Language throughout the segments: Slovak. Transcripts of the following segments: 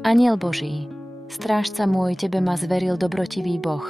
Aniel Boží, strážca môj, tebe ma zveril dobrotivý Boh.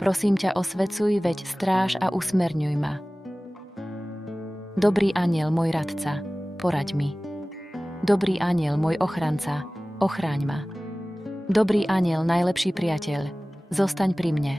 Prosím ťa, osvecuj, veď stráž a usmerňuj ma. Dobrý aniel, môj radca, poraď mi. Dobrý aniel, môj ochranca, ochráň ma. Dobrý aniel, najlepší priateľ, zostaň pri mne.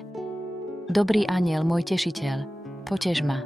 Dobrý aniel, môj tešiteľ, potež ma.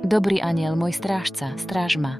Dobrý aniel, môj strážca, stráž ma.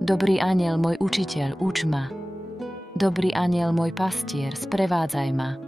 Dobrý aniel, môj učiteľ, uč ma. Dobrý aniel, môj pastier, sprevádzaj ma.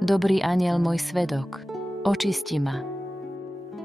Dobrý aniel, môj svedok, očisti ma.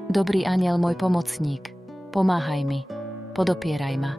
Dobrý aniel, môj pomocník, pomáhaj mi, podopieraj ma.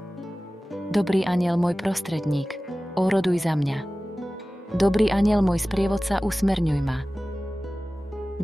Dobrý aniel môj prostredník, oroduj za mňa. Dobrý aniel môj sprievodca, usmerňuj ma.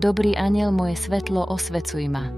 Dobrý aniel moje svetlo, osvecuj ma.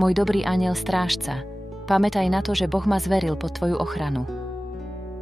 Môj dobrý aniel strážca, pamätaj na to, že Boh ma zveril pod tvoju ochranu.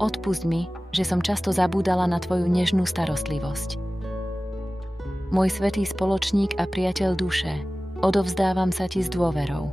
Odpust mi, že som často zabúdala na tvoju nežnú starostlivosť. Môj svetý spoločník a priateľ duše, odovzdávam sa ti s dôverou.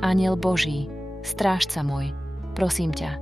Aniel Boží, strážca môj, prosím ťa,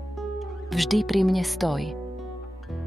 vždy pri mne stoj.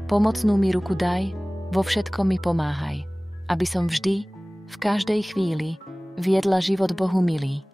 Pomocnú mi ruku daj, vo všetkom mi pomáhaj, aby som vždy, v každej chvíli, viedla život Bohu milý.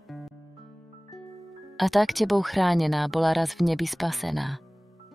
A tak tebou chránená bola raz v nebi spasená.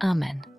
Amen.